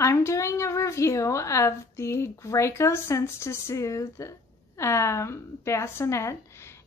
I'm doing a review of the Graco Sense2Snooze um, bassinet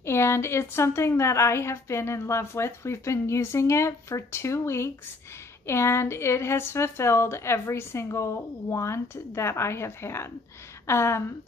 and it's something that I have been in love with. We've been using it for two weeks and it has fulfilled every single want that I have had. Um,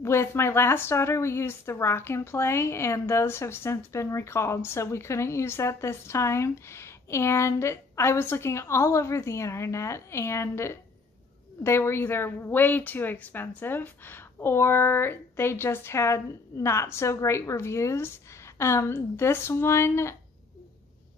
with my last daughter, we used the Rock and Play, and those have since been recalled, so we couldn't use that this time. And I was looking all over the internet, and they were either way too expensive or they just had not so great reviews. Um, this one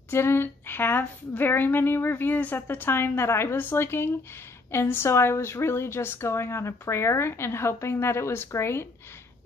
didn't have very many reviews at the time that I was looking. And so I was really just going on a prayer and hoping that it was great.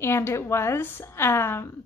And it was. Um,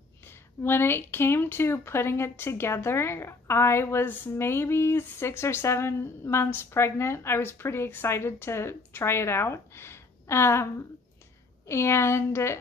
when it came to putting it together, I was maybe six or seven months pregnant. I was pretty excited to try it out. Um, and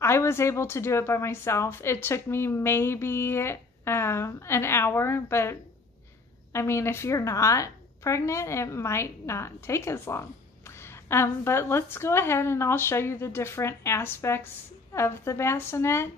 I was able to do it by myself. It took me maybe um, an hour, but I mean, if you're not pregnant, it might not take as long. Um, but let's go ahead and I'll show you the different aspects of the bassinet.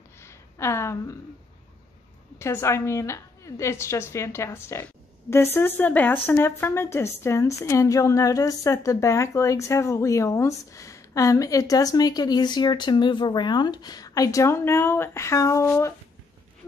Because, um, I mean, it's just fantastic. This is the bassinet from a distance, and you'll notice that the back legs have wheels. Um, it does make it easier to move around. I don't know how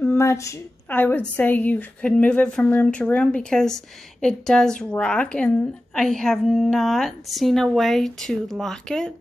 much I would say you could move it from room to room because it does rock and I have not seen a way to lock it.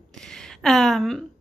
Um,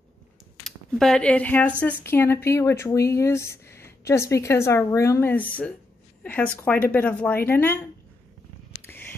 but it has this canopy which we use just because our room is has quite a bit of light in it.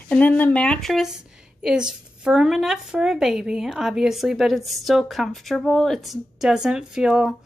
And then the mattress is firm enough for a baby, obviously, but it's still comfortable. It doesn't feel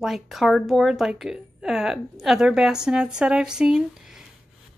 like cardboard like uh, other bassinets that I've seen.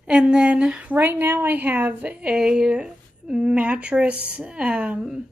And then right now I have a mattress um,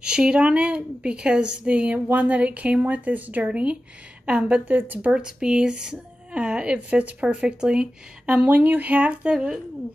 sheet on it because the one that it came with is dirty. Um, but it's Burt's Bees. Uh, it fits perfectly. Um, when you have the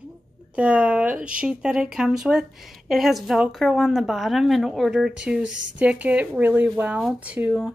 the sheet that it comes with, it has Velcro on the bottom in order to stick it really well to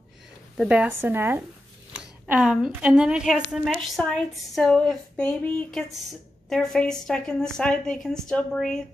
the bassinet. Um, and then it has the mesh sides, so if baby gets their face stuck in the side, they can still breathe.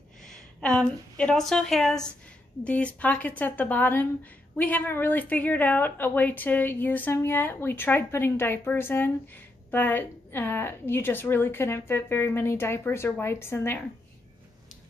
Um, it also has these pockets at the bottom. We haven't really figured out a way to use them yet. We tried putting diapers in, but uh, you just really couldn't fit very many diapers or wipes in there.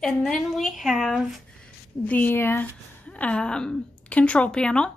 And then we have the um, control panel.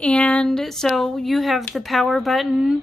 And so you have the power button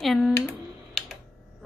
and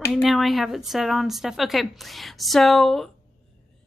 right now I have it set on stuff. Okay, so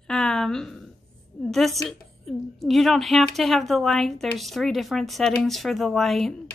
um, this, you don't have to have the light. There's three different settings for the light.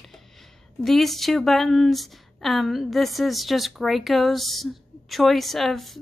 These two buttons, um, this is just Graco's choice of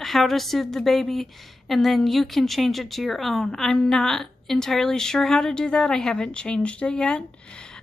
how to soothe the baby and then you can change it to your own. I'm not entirely sure how to do that. I haven't changed it yet.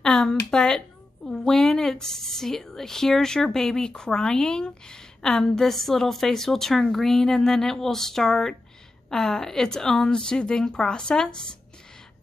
Um, but when it's hears your baby crying, um, this little face will turn green and then it will start uh, its own soothing process.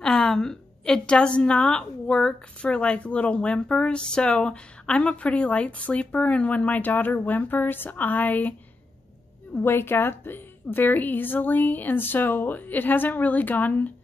Um, it does not work for like little whimpers. So I'm a pretty light sleeper and when my daughter whimpers, I wake up very easily. And so it hasn't really gone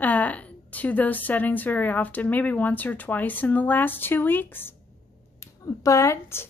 uh, to those settings very often, maybe once or twice in the last two weeks. But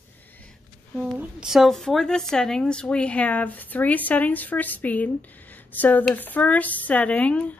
so for the settings, we have three settings for speed. So the first setting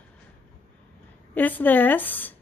is this.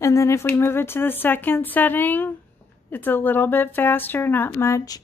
And then if we move it to the second setting, it's a little bit faster, not much.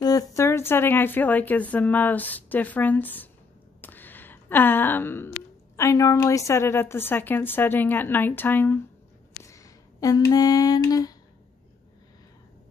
The third setting I feel like is the most difference. Um, I normally set it at the second setting at nighttime. And then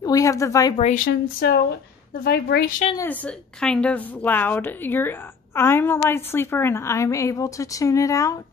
we have the vibration. So the vibration is kind of loud. You're I'm a light sleeper and I'm able to tune it out.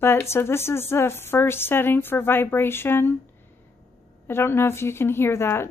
But so this is the first setting for vibration. I don't know if you can hear that.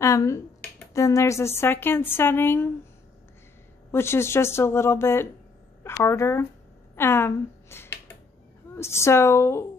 Um, then there's a second setting, which is just a little bit harder. Um, so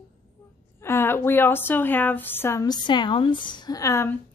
uh, we also have some sounds. Um,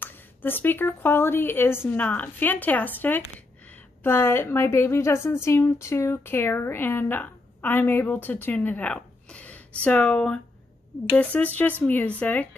the speaker quality is not fantastic, but my baby doesn't seem to care and I'm able to tune it out. So this is just music.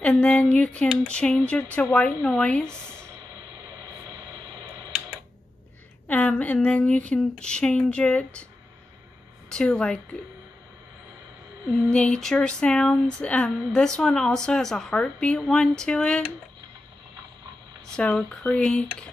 And then you can change it to white noise. Um, and then you can change it to like nature sounds. Um, this one also has a heartbeat one to it. So a creek.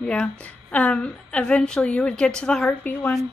Yeah. Um, eventually you would get to the heartbeat one.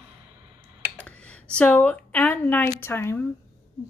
So at nighttime,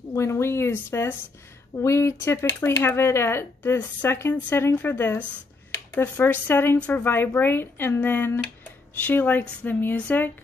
when we use this, we typically have it at the second setting for this, the first setting for vibrate, and then she likes the music.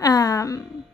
Um,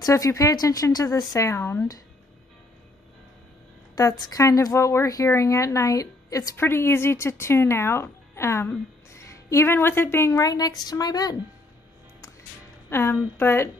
so if you pay attention to the sound, that's kind of what we're hearing at night. It's pretty easy to tune out, um, even with it being right next to my bed. Um, but,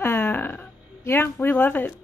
uh, yeah, we love it.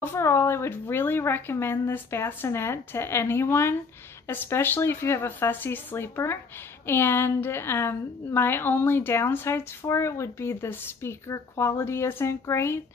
Overall, I would really recommend this bassinet to anyone, especially if you have a fussy sleeper. And um, my only downsides for it would be the speaker quality isn't great.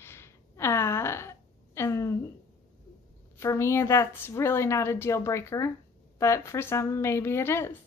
Uh, and for me, that's really not a deal breaker, but for some, maybe it is.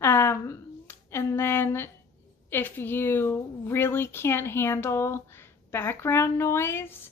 Um, and then if you really can't handle background noise,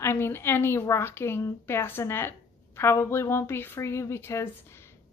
I mean, any rocking bassinet probably won't be for you because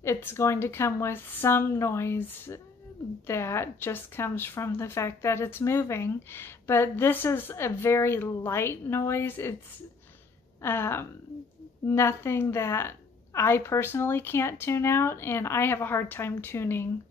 it's going to come with some noise that just comes from the fact that it's moving. But this is a very light noise. It's um, nothing that I personally can't tune out, and I have a hard time tuning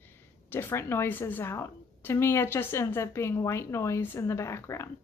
different noises out. To me, it just ends up being white noise in the background.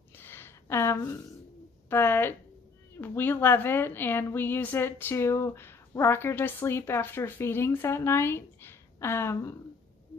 Um, but we love it and we use it to rock her to sleep after feedings at night. Um,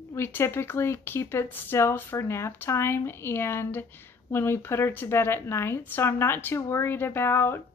we typically keep it still for nap time and when we put her to bed at night. So I'm not too worried about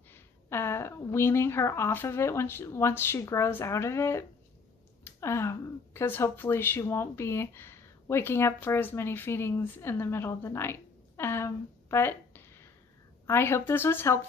uh, weaning her off of it once she, once she grows out of it. Because um, hopefully she won't be waking up for as many feedings in the middle of the night. Um, but I hope this was helpful.